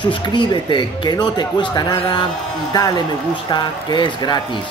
suscríbete que no te cuesta nada y dale me gusta que es gratis.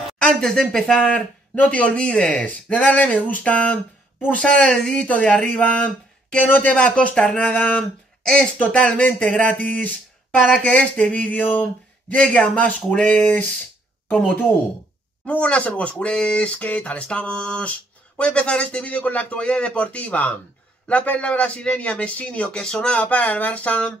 Antes de empezar, no te olvides de darle me gusta, pulsar el dedito de arriba, que no te va a costar nada, es totalmente gratis para que este vídeo llegue a más culés como tú. Muy buenas amigos culés, ¿qué tal estamos? Voy a empezar este vídeo con la actualidad deportiva. La perla brasileña Messinio que sonaba para el Barça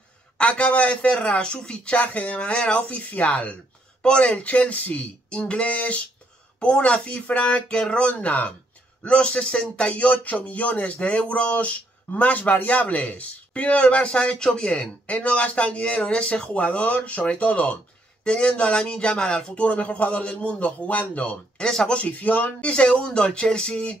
acaba de cerrar su fichaje de manera oficial por el Chelsea inglés por una cifra que ronda los 68 millones de euros más variables. Primero el Barça ha hecho bien en no gastar dinero en ese jugador, sobre todo teniendo a la Yamal, al futuro mejor jugador del mundo, jugando en esa posición. Y segundo, el Chelsea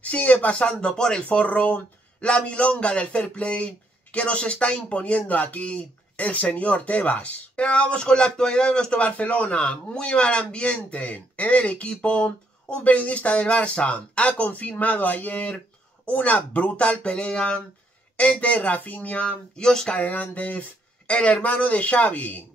sigue pasando por el forro la milonga del fair play que nos está imponiendo aquí el señor Tebas. Pero vamos con la actualidad de nuestro Barcelona. Muy mal ambiente en el equipo. Un periodista del Barça ha confirmado ayer una brutal pelea entre Rafinha y Oscar Hernández, el hermano de Xavi.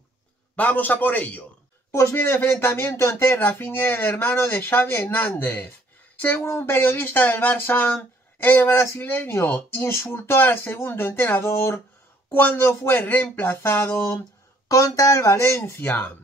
Vamos a por ello. Pues bien, enfrentamiento entre Rafinha y el hermano de Xavi Hernández. Según un periodista del Barça, el brasileño insultó al segundo entrenador cuando fue reemplazado contra el Valencia,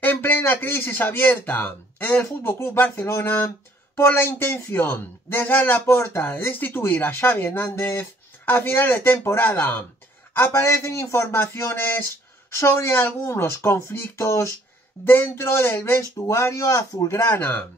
en plena crisis abierta en el Fútbol Club Barcelona por la intención de dar la puerta de destituir a Xavi Hernández a final de temporada. Aparecen informaciones sobre algunos conflictos dentro del vestuario azulgrana.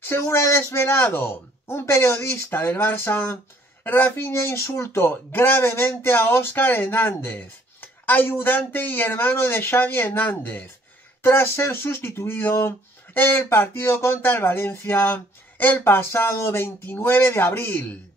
Según ha desvelado un periodista del Barça, Rafinha insultó gravemente a Óscar Hernández, ayudante y hermano de Xavi Hernández, tras ser sustituido en el partido contra el Valencia el pasado 29 de abril.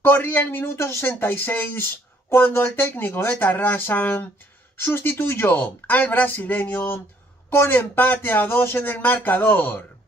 Corría el minuto 66 cuando el técnico de Tarrasa sustituyó al brasileño con empate a dos en el marcador.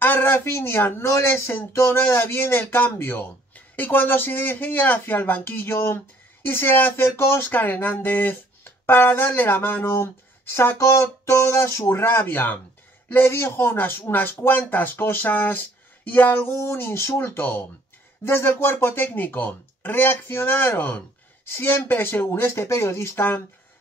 A Rafinha no le sentó nada bien el cambio y cuando se dirigía hacia el banquillo y se acercó Oscar Hernández para darle la mano, sacó toda su rabia, le dijo unas, unas cuantas cosas y algún insulto. Desde el cuerpo técnico reaccionaron, siempre según este periodista,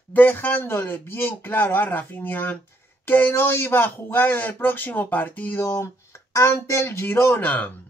dejándole bien claro a Rafinha que no iba a jugar en el próximo partido ante el Girona.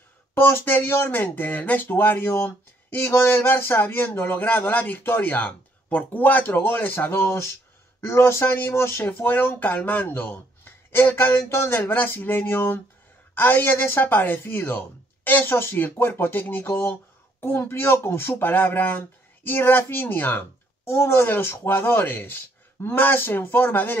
Posteriormente en el vestuario y con el Barça habiendo logrado la victoria por cuatro goles a dos, los ánimos se fueron calmando. El calentón del brasileño había desaparecido. Eso sí, el cuerpo técnico cumplió con su palabra y Rafinha, uno de los jugadores más en forma del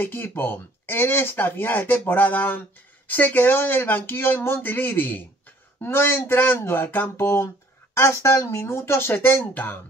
equipo en esta final de temporada, se quedó en el banquillo en Montilivi no entrando al campo hasta el minuto 70.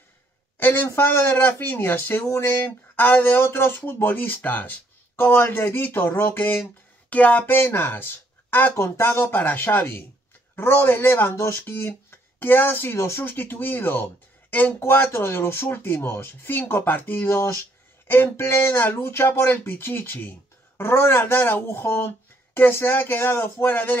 El enfado de Rafinha se une al de otros futbolistas, como el de Vito Roque, que apenas ha contado para Xavi. Robert Lewandowski, que ha sido sustituido en cuatro de los últimos cinco partidos en plena lucha por el Pichichi. Ronald Araujo, que se ha quedado fuera del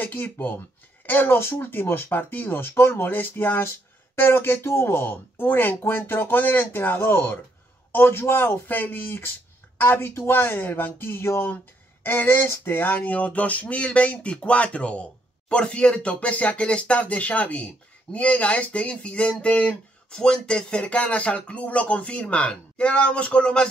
equipo en los últimos partidos con molestias, pero que tuvo un encuentro con el entrenador, o Joao Félix, habitual en el banquillo en este año 2024. Por cierto, pese a que el staff de Xavi niega este incidente, fuentes cercanas al club lo confirman. Y ahora vamos con lo más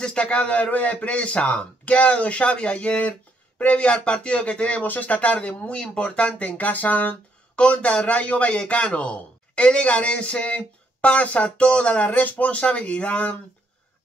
destacado de la rueda de prensa que ha dado Xavi ayer previo al partido que tenemos esta tarde muy importante en casa contra el Rayo Vallecano. El Egarense pasa toda la responsabilidad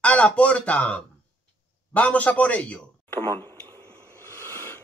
a la porta. Vamos a por ello. Ramon.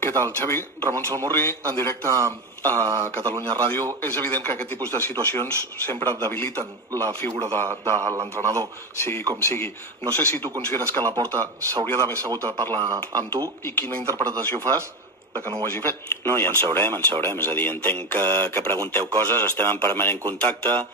Què tal, Xavi? Ramon Salmurri, en directe a Catalunya Ràdio. És evident que aquest tipus de situacions sempre debiliten la figura de, de l'entrenador, sigui com sigui. No sé si tu consideres que la porta s'hauria d'haver segut a parlar amb tu i quina interpretació fas de que no ho hagi fet. No, ja en sabrem, en sabrem. És a dir, entenc que, que pregunteu coses, estem en permanent contacte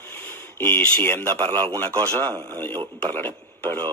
i si hem de parlar alguna cosa, eh, ho parlarem. Però,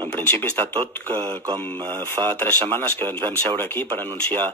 En principi està tot que, com eh, fa tres setmanes que ens vam seure aquí per anunciar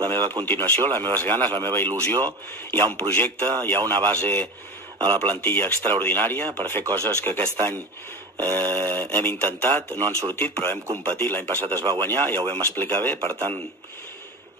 la meva continuació, les meves ganes, la meva il·lusió. Hi ha un projecte, hi ha una base a la plantilla extraordinària per fer coses que aquest any eh, hem intentat, no han sortit, però hem competit. L'any passat es va guanyar, ja ho vam explicar bé, per tant,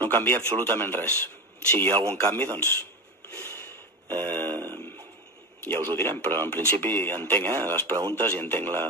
no canvia absolutament res. Si hi ha algun canvi, doncs eh, ja us ho direm, però en principi entenc eh, les preguntes i entenc la,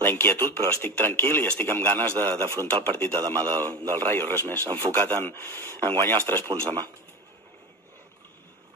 la inquietud, però estic tranquil i estic amb ganes d'afrontar el partit de demà del, del Rayo, res més, enfocat en, en guanyar els tres punts demà.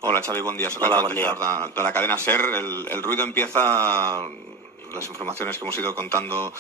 Hola Xavi, buen día. Soy Hola, buen día. Teixidor de, de la cadena SER. El, el ruido empieza, las informaciones que hemos ido contando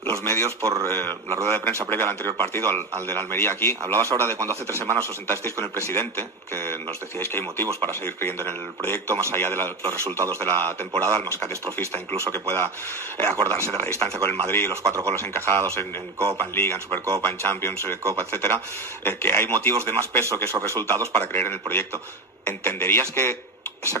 los medios por eh, la rueda de prensa previa al anterior partido, al, de la Almería aquí. Hablabas ahora de cuando hace tres semanas os sentasteis con el presidente, que nos decíais que hay motivos para seguir creyendo en el proyecto, más allá de los resultados de la temporada, el más catastrofista incluso que pueda eh, acordarse de la distancia con el Madrid, los cuatro goles encajados en, en Copa, en Liga, en Supercopa, en Champions, eh, Copa, etcétera, eh, que hay motivos de más peso que esos resultados para creer en el proyecto. ¿Entenderías que esa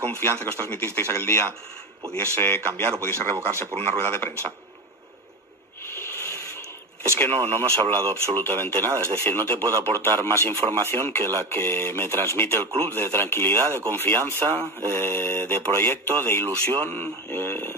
confianza que os transmitisteis aquel día pudiese cambiar o pudiese revocarse por una rueda de prensa? Es que no, no hemos hablado absolutamente nada, es decir, no te puedo aportar más información que la que me transmite el club, de tranquilidad, de confianza, eh, de proyecto, de ilusión eh,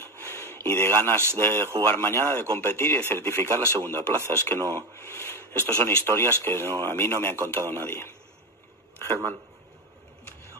y de ganas de jugar mañana, de competir y de certificar la segunda plaza. Es que no, estos son historias que no- a mí no me han contado nadie. Germán.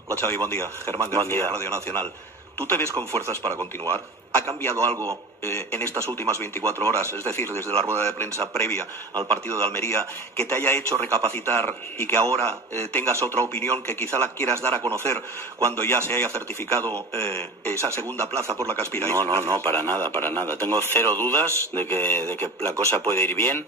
Hola Xavi, buen día. Germán Buen García, día. Radio Nacional. ¿Tú te ves con fuerzas para continuar? ¿Ha cambiado algo eh, en estas últimas 24 horas, es decir, desde la rueda de prensa previa al partido de Almería, que te haya hecho recapacitar y que ahora eh, tengas otra opinión que quizá la quieras dar a conocer cuando ya se haya certificado eh, esa segunda plaza por la que? No, no, no, para nada, para nada. Tengo cero dudas de que, de que la cosa puede ir bien.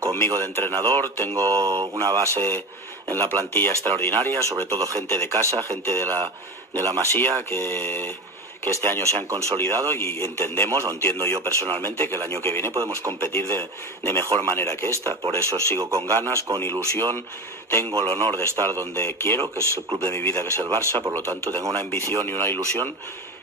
Conmigo de entrenador, tengo una base en la plantilla extraordinaria, sobre todo gente de casa, gente de la, de la Masía, que, que este año se han consolidado y entendemos, o entiendo yo personalmente, que el año que viene podemos competir de, mejor manera que esta. Por eso sigo con ganas, con ilusión. Tengo el honor de estar donde quiero, que es el club de mi vida, que es el Barça. Por lo tanto, tengo una ambición y una ilusión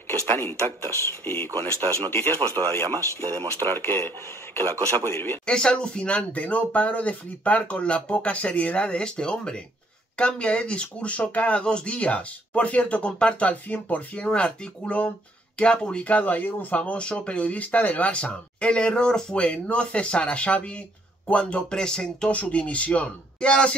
que están intactas. Y con estas noticias, pues todavía más, de demostrar que, que la cosa puede ir bien. Es alucinante, no paro de flipar con la poca seriedad de este hombre. Cambia de discurso cada dos días. Por cierto, comparto al 100% un artículo que ha publicado ayer un famoso periodista del Barça. El error fue no cesar a Xavi cuando presentó su dimisión. Y ahora sí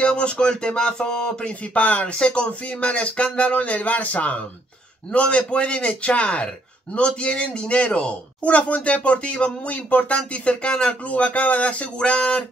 vamos con el temazo principal. Se confirma el escándalo en el Barça. No me pueden echar. No tienen dinero. Una fuente deportiva muy importante y cercana al club acaba de asegurar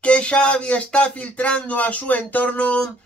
que Xavi está filtrando a su entorno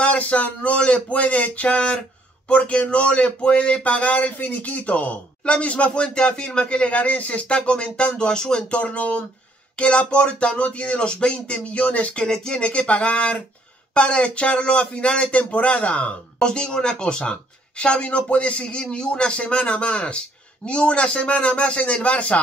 Barça no le puede echar porque no le puede pagar el finiquito. La misma fuente afirma que Legarense está comentando a su entorno que la Porta no tiene los 20 millones que le tiene que pagar para echarlo a final de temporada. Os digo una cosa, Xavi no puede seguir ni una semana más, ni una semana más en el Barça.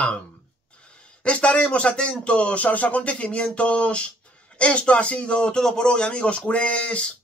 Estaremos atentos a los acontecimientos. Esto ha sido todo por hoy, amigos culés.